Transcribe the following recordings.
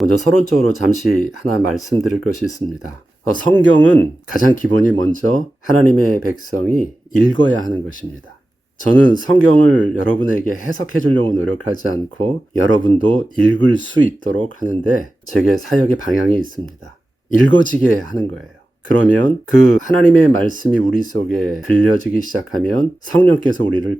먼저 서론적으로 잠시 하나 말씀드릴 것이 있습니다. 어, 성경은 가장 기본이 먼저 하나님의 백성이 읽어야 하는 것입니다. 저는 성경을 여러분에게 해석해 주려고 노력하지 않고 여러분도 읽을 수 있도록 하는데 제게 사역의 방향이 있습니다. 읽어지게 하는 거예요. 그러면 그 하나님의 말씀이 우리 속에 들려지기 시작하면 성령께서 우리를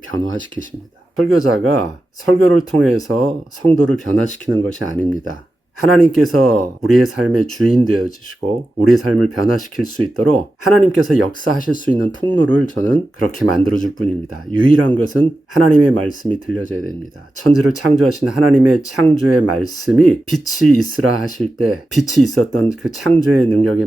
변화시키십니다. 설교자가 설교를 통해서 성도를 변화시키는 것이 아닙니다. 하나님께서 우리의 삶의 주인 되어 주시고 우리의 삶을 변화시킬 수 있도록 하나님께서 역사하실 수 있는 통로를 저는 그렇게 만들어 줄 뿐입니다. 유일한 것은 하나님의 말씀이 들려져야 됩니다. 천지를 창조하신 하나님의 창조의 말씀이 빛이 있으라 하실 때 빛이 있었던 그 창조의 능력의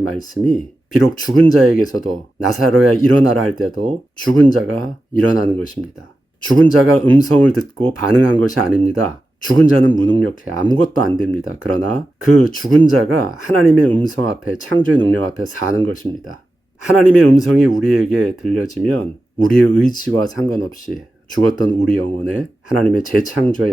말씀이 비록 죽은 자에게서도 나사로야 일어나라 할 때도 죽은 자가 일어나는 것입니다. 죽은 자가 음성을 듣고 반응한 것이 아닙니다. 죽은 자는 무능력해 아무것도 안 됩니다. 그러나 그 죽은 자가 하나님의 음성 앞에 창조의 능력 앞에 사는 것입니다. 하나님의 음성이 우리에게 들려지면 우리의 의지와 상관없이 죽었던 우리 영혼에 하나님의 재창조의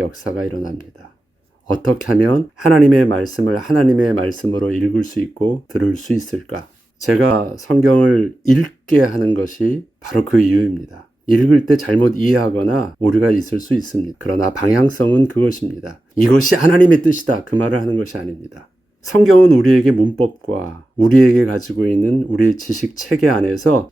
역사가 일어납니다. 어떻게 하면 하나님의 말씀을 하나님의 말씀으로 읽을 수 있고 들을 수 있을까? 제가 성경을 읽게 하는 것이 바로 그 이유입니다. 읽을 때 잘못 이해하거나 오류가 있을 수 있습니다. 그러나 방향성은 그것입니다. 이것이 하나님의 뜻이다. 그 말을 하는 것이 아닙니다. 성경은 우리에게 문법과 우리에게 가지고 있는 우리의 지식 체계 안에서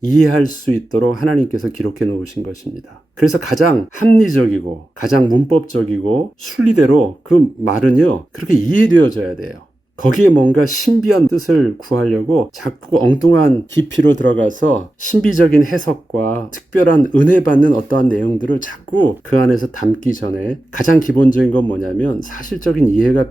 이해할 수 있도록 하나님께서 기록해 놓으신 것입니다. 그래서 가장 합리적이고 가장 문법적이고 순리대로 그 말은요, 그렇게 이해되어져야 돼요. 거기에 뭔가 신비한 뜻을 구하려고 자꾸 엉뚱한 깊이로 들어가서 신비적인 해석과 특별한 은혜 받는 어떠한 내용들을 자꾸 그 안에서 담기 전에 가장 기본적인 건 뭐냐면 사실적인 이해가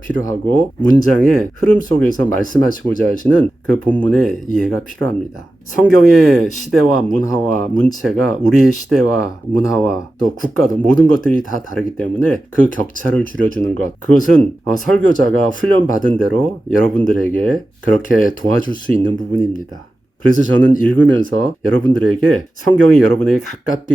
필요하고 문장의 흐름 속에서 말씀하시고자 하시는 그 본문의 이해가 필요합니다. 성경의 시대와 문화와 문체가 우리의 시대와 문화와 또 국가도 모든 것들이 다 다르기 때문에 그 격차를 줄여주는 것. 그것은 어, 설교자가 훈련받은 대로 여러분들에게 그렇게 도와줄 수 있는 부분입니다. 그래서 저는 읽으면서 여러분들에게 성경이 여러분에게 가깝게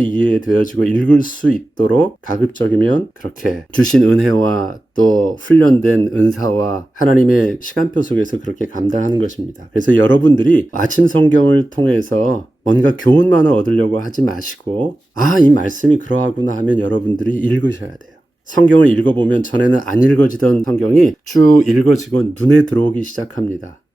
이해되어지고 읽을 수 있도록 가급적이면 그렇게 주신 은혜와 또 훈련된 은사와 하나님의 시간표 속에서 그렇게 감당하는 것입니다. 그래서 여러분들이 아침 성경을 통해서 뭔가 교훈만을 얻으려고 하지 마시고 아, 이 말씀이 그러하구나 하면 여러분들이 읽으셔야 돼요. 성경을 읽어보면 전에는 안 읽어지던 성경이 쭉 읽어지고 눈에 들어오기 시작합니다.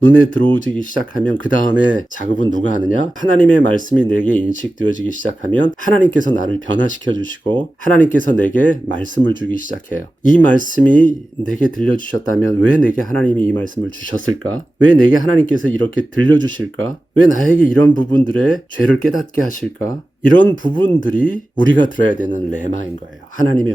눈에 들어오기 시작하면 그 다음에 작업은 누가 하느냐? 하나님의 말씀이 내게 인식되어지기 시작하면 하나님께서 나를 변화시켜 주시고 하나님께서 내게 말씀을 주기 시작해요. 이 말씀이 내게 들려주셨다면 왜 내게 하나님이 이 말씀을 주셨을까? 왜 내게 하나님께서 이렇게 들려주실까? 왜 나에게 이런 부분들의 죄를 깨닫게 하실까? 이런 부분들이 우리가 들어야 되는 레마인 거예요. 하나님의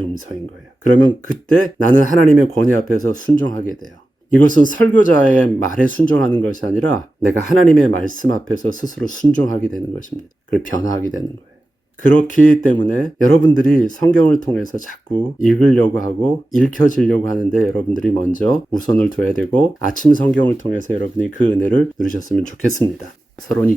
음성인 거예요. 그러면 그때 나는 하나님의 권위 앞에서 순종하게 돼요. 이것은 설교자의 말에 순종하는 것이 아니라 내가 하나님의 말씀 앞에서 스스로 순종하게 되는 것입니다. 그리고 변화하게 되는 거예요. 그렇기 때문에 여러분들이 성경을 통해서 자꾸 읽으려고 하고 읽혀지려고 하는데 여러분들이 먼저 우선을 둬야 되고 아침 성경을 통해서 여러분이 그 은혜를 누리셨으면 좋겠습니다. 서론이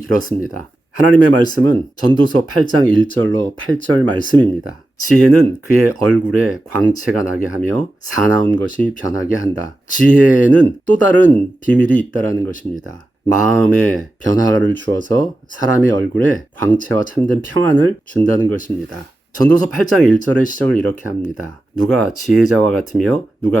길었습니다. 하나님의 말씀은 전도서 8장 1절로 8절 말씀입니다. 지혜는 그의 얼굴에 광채가 나게 하며 사나운 것이 변하게 한다. 지혜에는 또 다른 비밀이 있다라는 것입니다. 마음에 변화를 주어서 사람의 얼굴에 광채와 참된 평안을 준다는 것입니다. 전도서 8장 1절의 시작을 이렇게 합니다. 누가 지혜자와 같으며 누가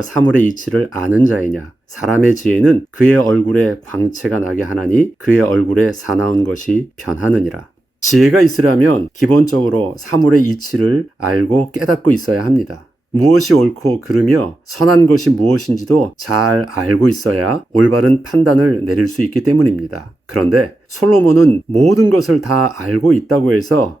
사물의 이치를 아는 자이냐? 사람의 지혜는 그의 얼굴에 광채가 나게 하나니 그의 얼굴에 사나운 것이 변하느니라. 지혜가 있으려면 기본적으로 사물의 이치를 알고 깨닫고 있어야 합니다. 무엇이 옳고 그르며 선한 것이 무엇인지도 잘 알고 있어야 올바른 판단을 내릴 수 있기 때문입니다. 그런데 솔로몬은 모든 것을 다 알고 있다고 해서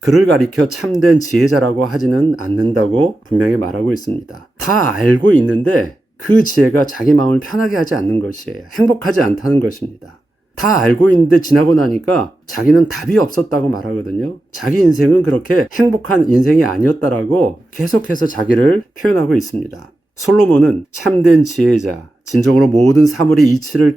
그를 가리켜 참된 지혜자라고 하지는 않는다고 분명히 말하고 있습니다. 다 알고 있는데 그 지혜가 자기 마음을 편하게 하지 않는 것이에요. 행복하지 않다는 것입니다. 다 알고 있는데 지나고 나니까 자기는 답이 없었다고 말하거든요. 자기 인생은 그렇게 행복한 인생이 아니었다라고 계속해서 자기를 표현하고 있습니다. 솔로몬은 참된 지혜자, 진정으로 모든 사물의 이치를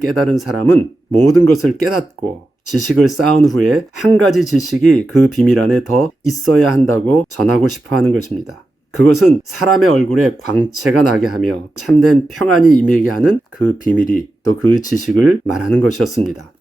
깨달은 사람은 모든 것을 깨닫고 지식을 쌓은 후에 한 가지 지식이 그 비밀 안에 더 있어야 한다고 전하고 싶어 하는 것입니다. 그것은 사람의 얼굴에 광채가 나게 하며 참된 평안이 임하게 하는 그 비밀이 또 그 지식을 말하는 것이었습니다.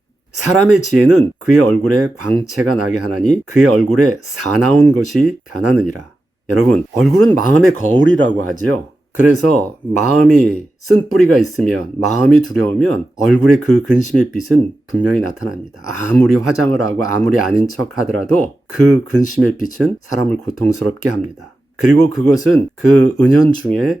사람의 지혜는 그의 얼굴에 광채가 나게 하나니 그의 얼굴에 사나운 것이 변하느니라. 여러분, 얼굴은 마음의 거울이라고 하지요. 그래서 마음이 쓴 뿌리가 있으면 마음이 두려우면 얼굴에 그 근심의 빛은 분명히 나타납니다. 아무리 화장을 하고 아무리 아닌 척 하더라도 그 근심의 빛은 사람을 고통스럽게 합니다. 그리고 그것은 그 은연 중에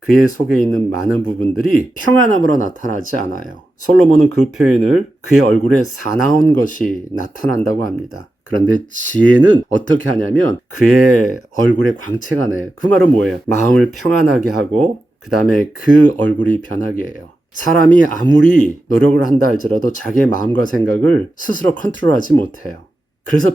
그의 속에 있는 많은 부분들이 평안함으로 나타나지 않아요. 솔로몬은 그 표현을 그의 얼굴에 사나운 것이 나타난다고 합니다. 그런데 지혜는 어떻게 하냐면 그의 얼굴에 광채가 나요. 그 말은 뭐예요? 마음을 평안하게 하고 그 다음에 그 얼굴이 변하게 해요. 사람이 아무리 노력을 한다 할지라도 자기의 마음과 생각을 스스로 컨트롤하지 못해요. 그래서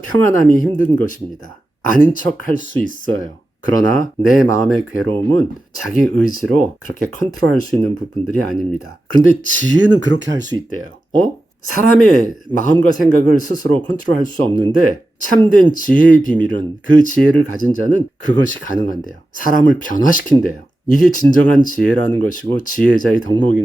평안함이 힘든 것입니다. 아닌 척 할 수 있어요. 그러나 내 마음의 괴로움은 자기 의지로 그렇게 컨트롤할 수 있는 부분들이 아닙니다. 그런데 지혜는 그렇게 할 수 있대요. 어? 사람의 마음과 생각을 스스로 컨트롤할 수 없는데 참된 지혜의 비밀은 그 지혜를 가진 자는 그것이 가능한데요. 사람을 변화시킨대요. 이게 진정한 지혜라는 것이고 지혜자의 덕목인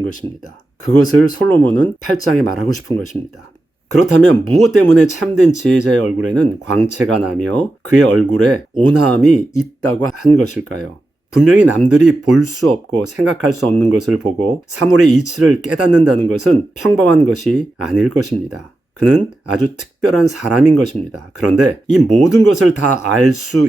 것입니다. 그것을 솔로몬은 8장에 말하고 싶은 것입니다. 그렇다면 무엇 때문에 참된 지혜자의 얼굴에는 광채가 나며 그의 얼굴에 온화함이 있다고 한 것일까요? 분명히 남들이 볼 수 없고 생각할 수 없는 것을 보고 사물의 이치를 깨닫는다는 것은 평범한 것이 아닐 것입니다. 그는 아주 특별한 사람인 것입니다. 그런데 이 모든 것을 다 알 수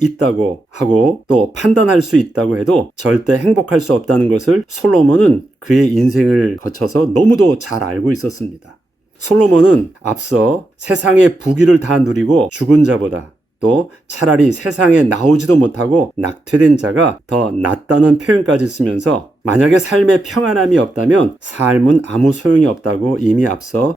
있다고 하고 또 판단할 수 있다고 해도 절대 행복할 수 없다는 것을 솔로몬은 그의 인생을 거쳐서 너무도 잘 알고 있었습니다. 솔로몬은 앞서 세상의 부귀를 다 누리고 죽은 자보다 또 차라리 세상에 나오지도 못하고 낙퇴된 자가 더 낫다는 표현까지 쓰면서 만약에 삶에 평안함이 없다면 삶은 아무 소용이 없다고 이미 앞서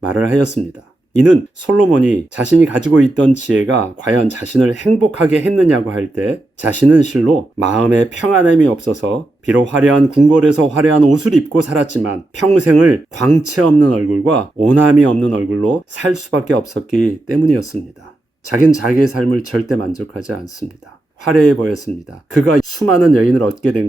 말을 하였습니다. 이는 솔로몬이 자신이 가지고 있던 지혜가 과연 자신을 행복하게 했느냐고 할 때 자신은 실로 마음에 평안함이 없어서 비록 화려한 궁궐에서 화려한 옷을 입고 살았지만 평생을 광채 없는 얼굴과 온함이 없는 얼굴로 살 수밖에 없었기 때문이었습니다. 자긴 자기의 삶을 절대 만족하지 않습니다. 화려해 보였습니다. 그가 수많은 여인을 얻게 된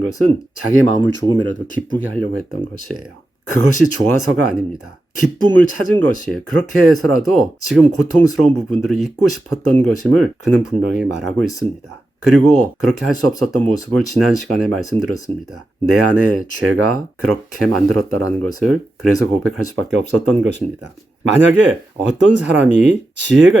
것은 자기의 마음을 조금이라도 기쁘게 하려고 했던 것이에요. 그것이 좋아서가 아닙니다. 기쁨을 찾은 것이에요. 그렇게 해서라도 지금 고통스러운 부분들을 잊고 싶었던 것임을 그는 분명히 말하고 있습니다. 그리고 그렇게 할 수 없었던 모습을 지난 시간에 말씀드렸습니다. 내 안에 죄가 그렇게 만들었다라는 것을 그래서 고백할 수밖에 없었던 것입니다. 만약에 어떤 사람이 지혜가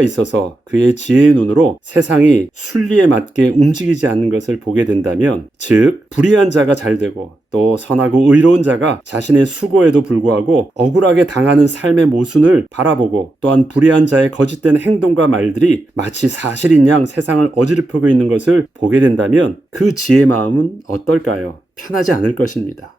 있어서 그의 지혜의 눈으로 세상이 순리에 맞게 움직이지 않는 것을 보게 된다면, 즉, 불의한 자가 잘 되고 또 선하고 의로운 자가 자신의 수고에도 불구하고 억울하게 당하는 삶의 모순을 바라보고 또한 불의한 자의 거짓된 행동과 말들이 마치 사실인 양 세상을 어지럽히고 있는 것을 보게 된다면 그 지혜의 마음은 어떨까요? 편하지 않을 것입니다.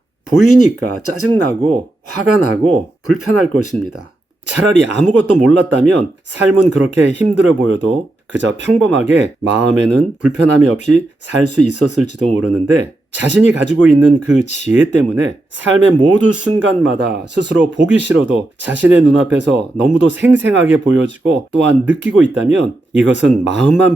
보이니까 짜증나고 화가 나고 불편할 것입니다. 차라리 아무것도 몰랐다면 삶은 그렇게 힘들어 보여도 그저 평범하게 마음에는 불편함이 없이 살 수 있었을지도 모르는데 자신이 가지고 있는 그 지혜 때문에 삶의 모든 순간마다 스스로 보기 싫어도 자신의 눈앞에서 너무도 생생하게 보여지고 또한 느끼고 있다면 이것은 마음만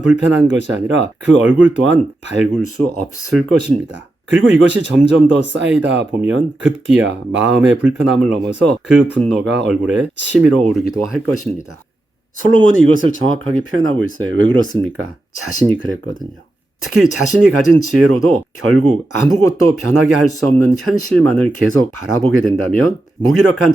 불편한 것이 아니라 그 얼굴 또한 밝을 수 없을 것입니다. 그리고 이것이 점점 더 쌓이다 보면 급기야 마음의 불편함을 넘어서 그 분노가 얼굴에 치밀어 오르기도 할 것입니다. 솔로몬이 이것을 정확하게 표현하고 있어요. 왜 그렇습니까? 자신이 그랬거든요. 특히 자신이 가진 지혜로도 결국 아무것도 변하게 할 수 없는 현실만을 계속 바라보게 된다면 무기력한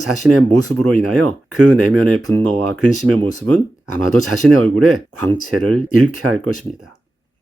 자신의 모습으로 인하여 그 내면의 분노와 근심의 모습은 아마도 자신의 얼굴에 광채를 잃게 할 것입니다.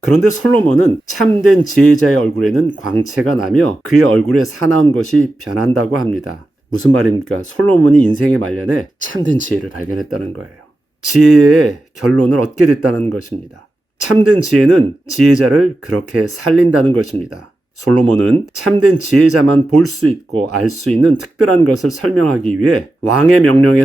그런데 솔로몬은 참된 지혜자의 얼굴에는 광채가 나며 그의 얼굴에 사나운 것이 변한다고 합니다. 무슨 말입니까? 솔로몬이 인생의 말년에 참된 지혜를 발견했다는 거예요. 지혜의 결론을 얻게 됐다는 것입니다. 참된 지혜는 지혜자를 그렇게 살린다는 것입니다. 솔로몬은 참된 지혜자만 볼 수 있고 알 수 있는 특별한 것을 설명하기 위해 왕의 명령에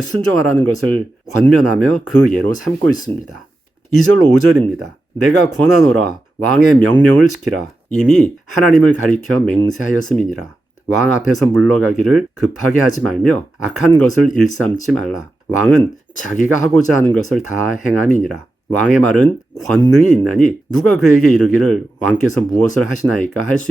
순종하라는 것을 권면하며 그 예로 삼고 있습니다. 2절로 5절입니다. 내가 권하노라 왕의 명령을 지키라 이미 하나님을 가리켜 맹세하였음이니라 왕 앞에서 물러가기를 급하게 하지 말며 악한 것을 일삼지 말라 왕은 자기가 하고자 하는 것을 다 행함이니라 왕의 말은 권능이 있나니 누가 그에게 이르기를 왕께서 무엇을 하시나이까 할 수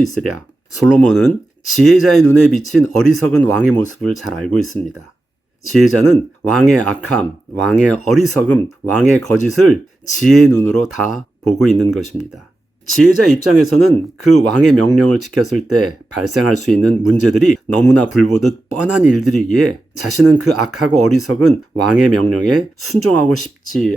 있으랴. 솔로몬은 지혜자의 눈에 비친 어리석은 왕의 모습을 잘 알고 있습니다. 지혜자는 왕의 악함, 왕의 어리석음, 왕의 거짓을 지혜의 눈으로 다 보고 있는 것입니다. 지혜자 입장에서는 그 왕의 명령을 지켰을 때 발생할 수 있는 문제들이 너무나 불보듯 뻔한 일들이기에 자신은 그 악하고 어리석은 왕의 명령에 순종하고 싶지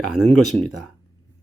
않은 것입니다.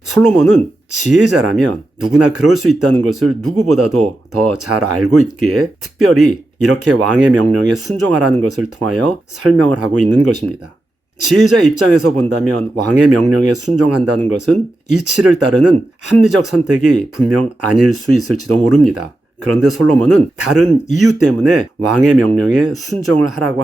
솔로몬은 지혜자라면 누구나 그럴 수 있다는 것을 누구보다도 더 잘 알고 있기에 특별히 이렇게 왕의 명령에 순종하라는 것을 통하여 설명을 하고 있는 것입니다. 지혜자 입장에서 본다면 왕의 명령에 순종한다는 것은 이치를 따르는 합리적 선택이 분명 아닐 수 있을지도 모릅니다. 그런데 솔로몬은 다른 이유 때문에 왕의 명령에 순종을 하라고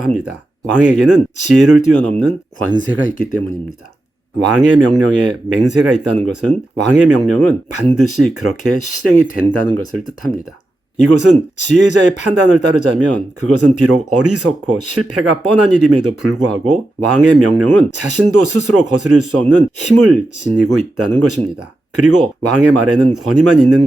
합니다. 왕에게는 지혜를 뛰어넘는 권세가 있기 때문입니다. 왕의 명령에 맹세가 있다는 것은 왕의 명령은 반드시 그렇게 실행이 된다는 것을 뜻합니다. 이것은 지혜자의 판단을 따르자면 그것은 비록 어리석고 실패가 뻔한 일임에도 불구하고 왕의 명령은 자신도 스스로 거스릴 수 없는 힘을 지니고 있다는 것입니다. 그리고 왕의 말에는 권위만 있는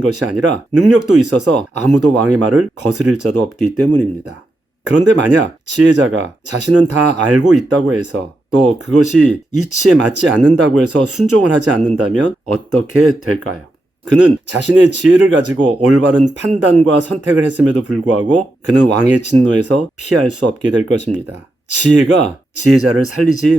것이 아니라 능력도 있어서 아무도 왕의 말을 거스릴 자도 없기 때문입니다. 그런데 만약 지혜자가 자신은 다 알고 있다고 해서 또 그것이 이치에 맞지 않는다고 해서 순종을 하지 않는다면 어떻게 될까요? 그는 자신의 지혜를 가지고 올바른 판단과 선택을 했음에도 불구하고 그는 왕의 진노에서 피할 수 없게 될 것입니다. 지혜가 지혜자를 살리지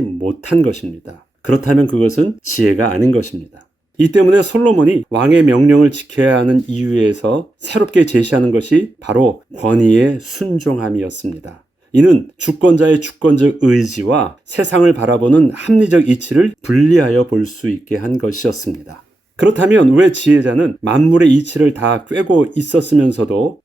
못한 것입니다. 그렇다면 그것은 지혜가 아닌 것입니다. 이 때문에 솔로몬이 왕의 명령을 지켜야 하는 이유에서 새롭게 제시하는 것이 바로 권위의 순종함이었습니다. 이는 주권자의 주권적 의지와 세상을 바라보는 합리적 이치를 분리하여 볼 수 있게 한 것이었습니다. 그렇다면 왜 지혜자는 만물의 이치를 다 꿰고 있었으면서도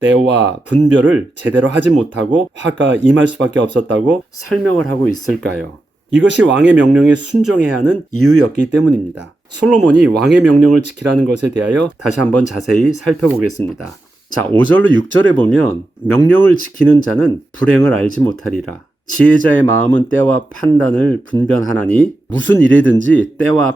때와 분별을 제대로 하지 못하고 화가 임할 수밖에 없었다고 설명을 하고 있을까요? 이것이 왕의 명령에 순종해야 하는 이유였기 때문입니다. 솔로몬이 왕의 명령을 지키라는 것에 대하여 다시 한번 자세히 살펴보겠습니다. 자, 5절로 6절에 보면 명령을 지키는 자는 불행을 알지 못하리라. 지혜자의 마음은 때와 판단을 분변하나니 무슨 일에든지 때와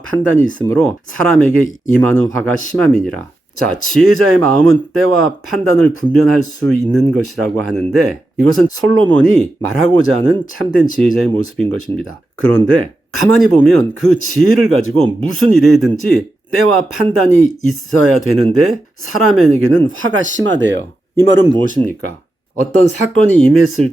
판단이 있으므로 사람에게 임하는 화가 심함이니라. 자, 지혜자의 마음은 때와 판단을 분변할 수 있는 것이라고 하는데 이것은 솔로몬이 말하고자 하는 참된 지혜자의 모습인 것입니다. 그런데 가만히 보면 그 지혜를 가지고 무슨 일에든지 때와 판단이 있어야 되는데 사람에게는 화가 심하대요. 이 말은 무엇입니까? 어떤 사건이 임했을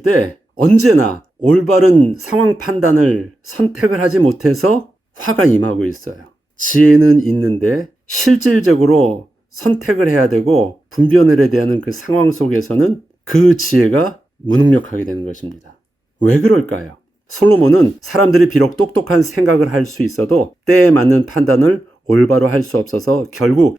때 언제나 올바른 상황 판단을 선택을 하지 못해서 화가 임하고 있어요. 지혜는 있는데 실질적으로 선택을 해야 되고 분변을 해야 되는 그 상황 속에서는 그 지혜가 무능력하게 되는 것입니다. 왜 그럴까요? 솔로몬은 사람들이 비록 똑똑한 생각을 할 수 있어도 때에 맞는 판단을 올바로 할 수 없어서 결국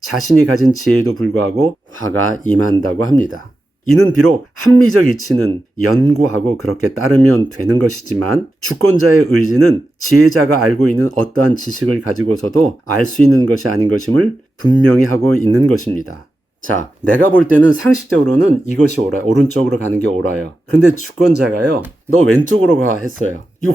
자신이 가진 지혜에도 불구하고 화가 임한다고 합니다. 이는 비록 합리적 이치는 연구하고 그렇게 따르면 되는 것이지만 주권자의 의지는 지혜자가 알고 있는 어떠한 지식을 가지고서도 알 수 있는 것이 아닌 것임을 분명히 하고 있는 것입니다. 자, 내가 볼 때는 상식적으로는 이것이 옳아요. 오른쪽으로 가는 게 옳아요. 근데 주권자가요, 너 왼쪽으로 가 했어요. 이거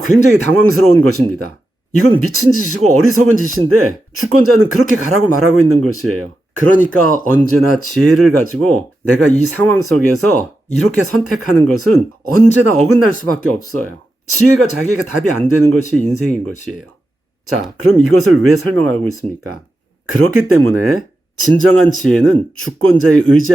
굉장히 당황스러운 것입니다. 이건 미친 짓이고 어리석은 짓인데 주권자는 그렇게 가라고 말하고 있는 것이에요. 그러니까 언제나 지혜를 가지고 내가 이 상황 속에서 이렇게 선택하는 것은 언제나 어긋날 수밖에 없어요. 지혜가 자기에게 답이 안 되는 것이 인생인 것이에요. 자, 그럼 이것을 왜 설명하고 있습니까? 그렇기 때문에 진정한 지혜는 주권자의 의지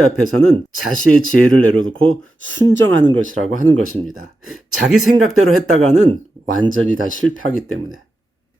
앞에서는 자신의 지혜를 내려놓고 순정하는 것이라고 하는 것입니다. 자기 생각대로 했다가는 완전히 다 실패하기 때문에.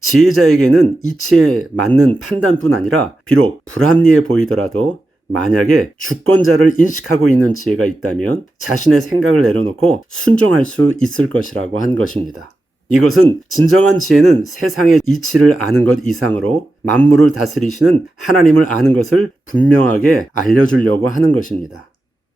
지혜자에게는 이치에 맞는 판단뿐 아니라 비록 불합리해 보이더라도 만약에 주권자를 인식하고 있는 지혜가 있다면 자신의 생각을 내려놓고 순종할 수 있을 것이라고 한 것입니다. 이것은 진정한 지혜는 세상의 이치를 아는 것 이상으로 만물을 다스리시는 하나님을 아는 것을 분명하게 알려주려고 하는 것입니다.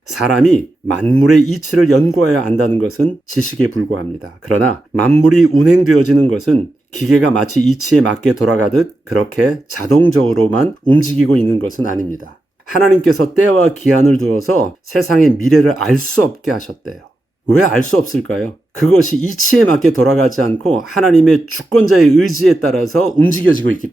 사람이 만물의 이치를 연구하여 안다는 것은 지식에 불과합니다. 그러나 만물이 운행되어지는 것은 기계가 마치 이치에 맞게 돌아가듯 그렇게 자동적으로만 움직이고 있는 것은 아닙니다. 하나님께서 때와 기한을 두어서 세상의 미래를 알 수 없게 하셨대요. 왜 알 수 없을까요? 그것이 이치에 맞게 돌아가지 않고 하나님의 주권자의 의지에 따라서 움직여지고 있기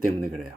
때문에 그래요.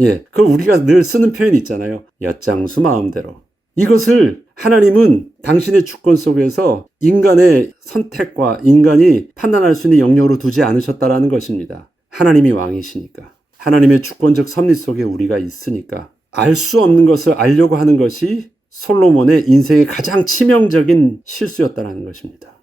예, 그걸 우리가 늘 쓰는 표현이 있잖아요. 엿장수 마음대로. 이것을 하나님은 당신의 주권 속에서 인간의 선택과 인간이 판단할 수 있는 영역으로 두지 않으셨다라는 것입니다. 하나님이 왕이시니까. 하나님의 주권적 섭리 속에 우리가 있으니까. 알 수 없는 것을 알려고 하는 것이 솔로몬의 인생의 가장 치명적인 실수였다라는 것입니다.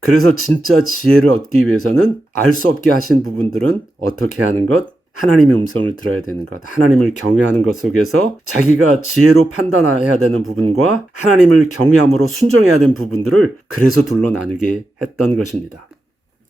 그래서 진짜 지혜를 얻기 위해서는 알 수 없게 하신 부분들은 어떻게 하는 것? 하나님의 음성을 들어야 되는 것, 하나님을 경외하는 것 속에서 자기가 지혜로 판단해야 되는 부분과 하나님을 경외함으로 순종해야 되는 부분들을 그래서 둘로 나누게 했던 것입니다.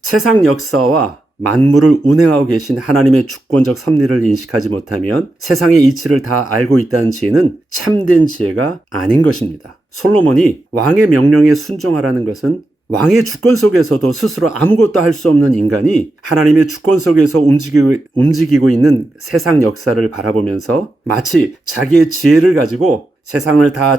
세상 역사와 만물을 운행하고 계신 하나님의 주권적 섭리를 인식하지 못하면 세상의 이치를 다 알고 있다는 지혜는 참된 지혜가 아닌 것입니다. 솔로몬이 왕의 명령에 순종하라는 것은 왕의 주권 속에서도 스스로 아무것도 할 수 없는 인간이 하나님의 주권 속에서 움직이고, 움직이고 있는 세상 역사를 바라보면서 마치 자기의 지혜를 가지고 세상을 다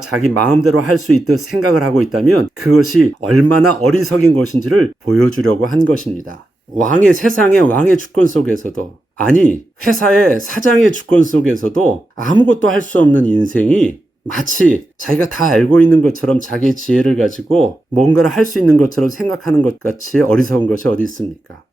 자기 마음대로 할 수 있듯 생각을 하고 있다면 그것이 얼마나 어리석인 것인지를 보여주려고 한 것입니다. 왕의 세상의 왕의 주권 속에서도 아니 회사의 사장의 주권 속에서도 아무것도 할 수 없는 인생이 마치 자기가 다 알고 있는 것처럼 자기의 지혜를 가지고 뭔가를 할 수 있는 것처럼 생각하는 것 같이 어리석은 것이 어디 있습니까?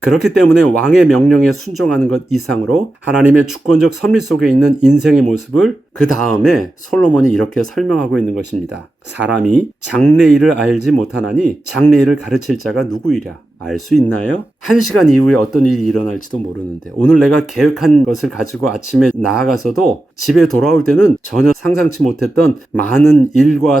그렇기 때문에 왕의 명령에 순종하는 것 이상으로 하나님의 주권적 섭리 속에 있는 인생의 모습을 그 다음에 솔로몬이 이렇게 설명하고 있는 것입니다. 사람이 장래일을 알지 못하나니 장래일을 가르칠 자가 누구이랴? 알 수 있나요? 한 시간 이후에 어떤 일이 일어날지도 모르는데 오늘 내가 계획한 것을 가지고 아침에 나아가서도 집에 돌아올 때는 전혀 상상치 못했던 많은 일과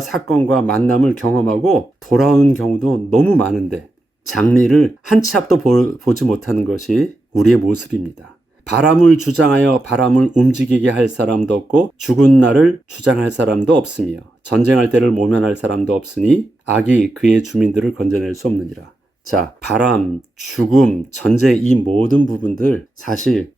사건과 만남을 경험하고 돌아오는 경우도 너무 많은데 장래를 한 치 앞도 보, 지 못하는 것이 우리의 모습입니다. 바람을 주장하여 바람을 움직이게 할 사람도 없고 죽은 날을 주장할 사람도 없으며 전쟁할 때를 모면할 사람도 없으니 악이 그의 주민들을 건져낼 수 없느니라. 자, 바람, 죽음, 전쟁 이 모든 부분들 사실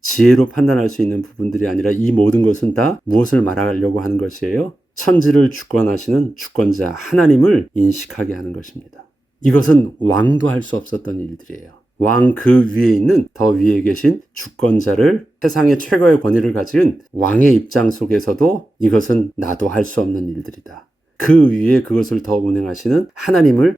지혜로 판단할 수 있는 부분들이 아니라 이 모든 것은 다 무엇을 말하려고 하는 것이에요? 천지를 주권하시는 주권자 하나님을 인식하게 하는 것입니다. 이것은 왕도 할 수 없었던 일들이에요. 왕 그 위에 있는 더 위에 계신 주권자를 세상의 최고의 권위를 가진 왕의 입장 속에서도 이것은 나도 할 수 없는 일들이다. 그 위에 그것을 더 운행하시는 하나님을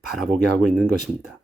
바라보게 하고 있는 것입니다.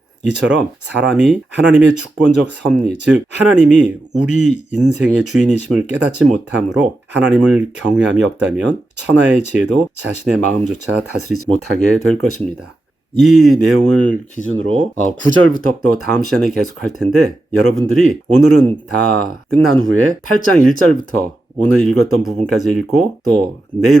이처럼 사람이 하나님의 주권적 섭리, 즉 하나님이 우리 인생의 주인이심을 깨닫지 못함으로 하나님을 경외함이 없다면 천하의 지혜도 자신의 마음조차 다스리지 못하게 될 것입니다. 이 내용을 기준으로 9절부터 또 다음 시간에 계속 할 텐데 여러분들이 오늘은 다 끝난 후에 8장 1절부터 오늘 읽었던 부분까지 읽고 또 내일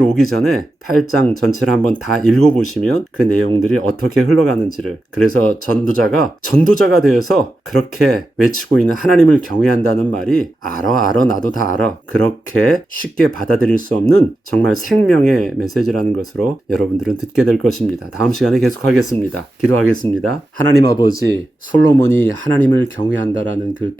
오기 전에 8장 전체를 한번 다 읽어보시면 그 내용들이 어떻게 흘러가는지를 그래서 전도자가 전도자가 되어서 그렇게 외치고 있는 하나님을 경외한다는 말이 알아 알아 나도 다 알아 그렇게 쉽게 받아들일 수 없는 정말 생명의 메시지라는 것으로 여러분들은 듣게 될 것입니다. 다음 시간에 계속하겠습니다. 기도하겠습니다. 하나님 아버지 솔로몬이 하나님을 경외한다라는 그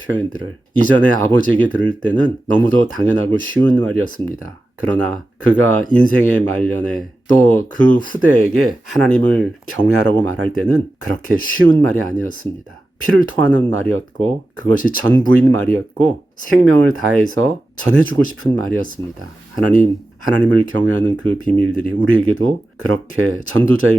표현들을 이전에 아버지에게 들을 때는 너무도 당연하고 쉬운 말이었습니다. 그러나 그가 인생의 말년에 또 그 후대에게 하나님을 경외하라고 말할 때는 그렇게 쉬운 말이 아니었습니다. 피를 토하는 말이었고 그것이 전부인 말이었고 생명을 다해서 전해주고 싶은 말이었습니다. 하나님, 하나님을 경외하는 그 비밀들이 우리에게도 그렇게 전도자의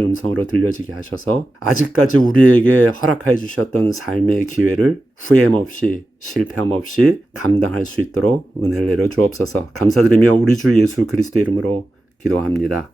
음성으로 들려지게 하셔서 아직까지 우리에게 허락해 주셨던 삶의 기회를 후회함 없이 실패함 없이 감당할 수 있도록 은혜를 내려 주옵소서 감사드리며 우리 주 예수 그리스도 이름으로 기도합니다.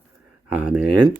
아멘.